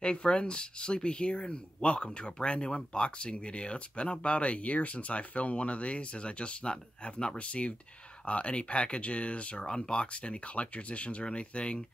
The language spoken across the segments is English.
Hey friends, Sleepy here and welcome to a brand new unboxing video. It's been about a year since I filmed one of these as I just not have not received uh, any packages or unboxed any collector's editions or anything.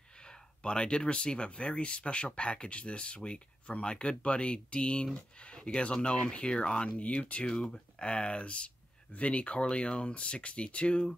But I did receive a very special package this week from my good buddy Dean. You guys will know him here on YouTube as Vinnie Corleone 62.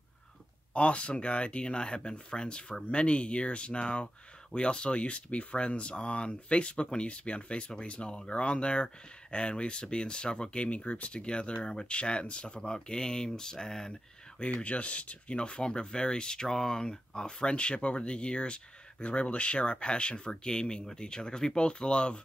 Awesome guy. Dean and I have been friends for many years now. We also used to be friends on Facebook when he used to be on Facebook, but he's no longer on there. And we used to be in several gaming groups together and would chat and stuff about games. And we've just, you know, formed a very strong uh, friendship over the years because we're able to share our passion for gaming with each other because we both love,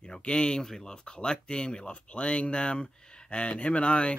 you know, games. We love collecting. We love playing them. And him and I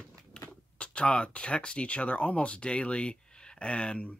text each other almost daily. And,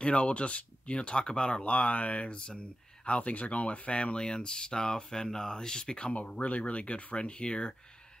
you know, we'll just you know, talk about our lives and how things are going with family and stuff. And uh, he's just become a really, really good friend here.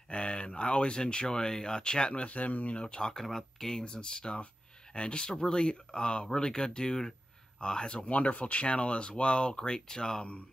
And I always enjoy uh, chatting with him, you know, talking about games and stuff. And just a really, uh, really good dude. Uh, has a wonderful channel as well. Great um,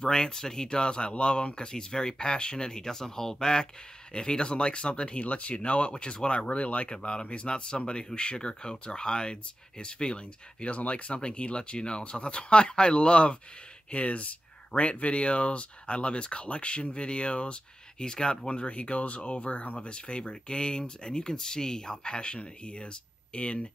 rants that he does. I love him because he's very passionate. He doesn't hold back. If he doesn't like something, he lets you know it, which is what I really like about him. He's not somebody who sugarcoats or hides his feelings. If he doesn't like something, he lets you know. So that's why I love his rant videos. I love his collection videos. He's got ones where he goes over some of his favorite games, and you can see how passionate he is in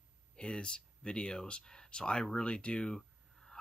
his videos. So I really do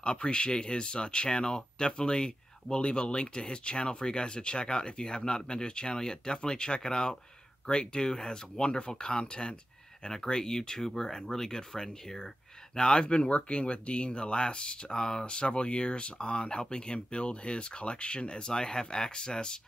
appreciate his uh, channel. Definitely We'll leave a link to his channel for you guys to check out. If you have not been to his channel yet, definitely check it out. Great dude, has wonderful content, and a great YouTuber, and really good friend here. Now, I've been working with Dean the last uh, several years on helping him build his collection as I have access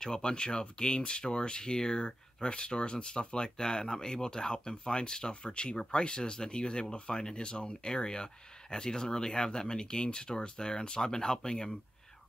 to a bunch of game stores here, thrift stores and stuff like that, and I'm able to help him find stuff for cheaper prices than he was able to find in his own area, as he doesn't really have that many game stores there, and so I've been helping him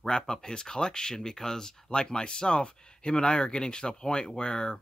wrap up his collection because, like myself, him and I are getting to the point where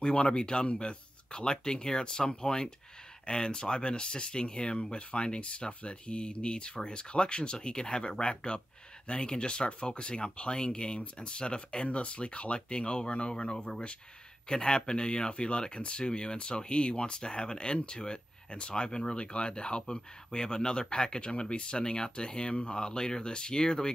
we want to be done with collecting here at some point. And so I've been assisting him with finding stuff that he needs for his collection so he can have it wrapped up. Then he can just start focusing on playing games instead of endlessly collecting over and over and over, which can happen, you know, if you let it consume you. And so he wants to have an end to it and so I've been really glad to help him. We have another package I'm going to be sending out to him uh, later this year that we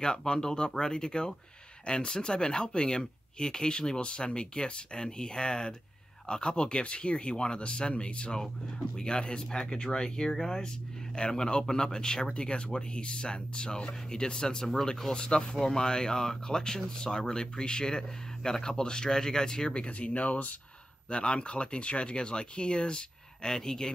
got bundled up ready to go. And since I've been helping him, he occasionally will send me gifts, and he had a couple gifts here he wanted to send me. So we got his package right here, guys. And I'm going to open up and share with you guys what he sent. So he did send some really cool stuff for my uh, collection, so I really appreciate it. Got a couple of strategy guides here because he knows that I'm collecting strategy guides like he is and he gave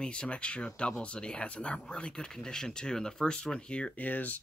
me some extra doubles that he has, and they're in really good condition too. And the first one here is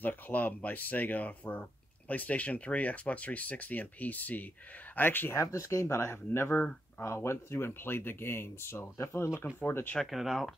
The Club by Sega for PlayStation 3, Xbox 360, and PC. I actually have this game, but I have never uh, went through and played the game, so definitely looking forward to checking it out.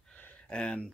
And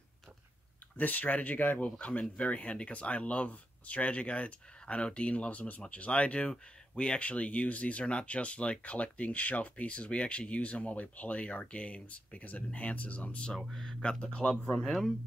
this strategy guide will come in very handy because I love strategy guides. I know Dean loves them as much as I do. We actually use these. They're not just like collecting shelf pieces. We actually use them while we play our games because it enhances them. So got the club from him.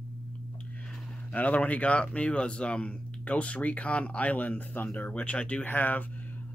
Another one he got me was um, ghost recon island thunder which i do have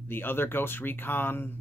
the other ghost recon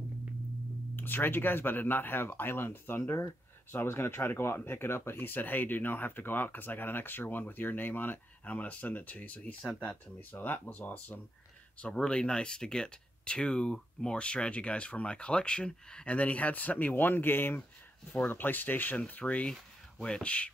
strategy guys but i did not have island thunder so i was going to try to go out and pick it up but he said hey dude you don't have to go out because i got an extra one with your name on it and i'm going to send it to you. So he sent that to me. So that was awesome. So really nice to get two more strategy guys for my collection. And then he had sent me one game for the PlayStation 3, which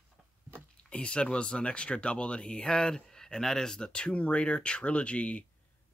he said was an extra double that he had, and that is the Tomb Raider Trilogy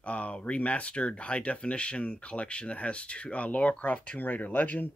uh, remastered high definition collection that has two, uh, Lara Croft Tomb Raider Legend,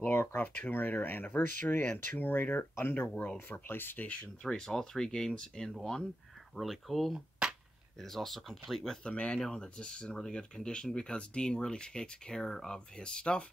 Lara Croft Tomb Raider Anniversary, and Tomb Raider Underworld for PlayStation 3. So all three games in one. Really cool. It is also complete with the manual. And the disc is in really good condition because Dean really takes care of his stuff.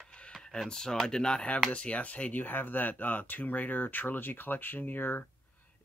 And so I did not have this. He asked, hey, do you have that uh, Tomb Raider trilogy collection your,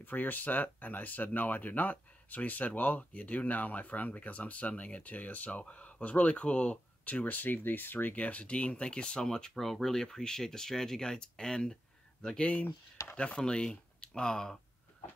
for your set? And I said, no, I do not. So he said, well, you do now, my friend, because I'm sending it to you. So it was really cool to receive these three gifts. Dean, thank you so much, bro. Really appreciate the strategy guides and the game. Definitely uh,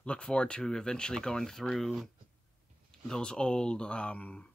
look forward to eventually going through those old um,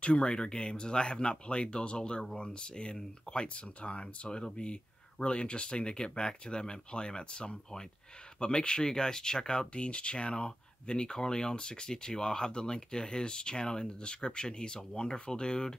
Tomb Raider games, as I have not played those older ones in quite some time. So it'll be really interesting to get back to them and play them at some point. But make sure you guys check out Dean's channel, Vinnie Corleone 62. I'll have the link to his channel in the description. He's a wonderful dude,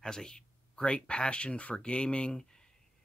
has a great passion for gaming.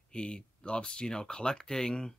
He loves, you know, collecting,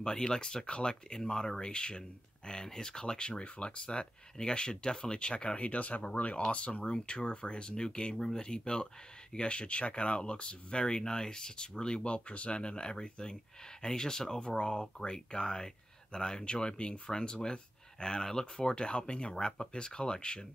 but he likes to collect in moderation and his collection reflects that. And you guys should definitely check out. He does have a really awesome room tour for his new game room that he built. You guys should check it out. It looks very nice. It's really well presented and everything. And he's just an overall great guy that I enjoy being friends with. And I look forward to helping him wrap up his collection.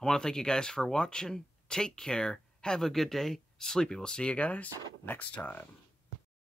I want to thank you guys for watching. Take care. Have a good day. Sleepy. We'll see you guys next time.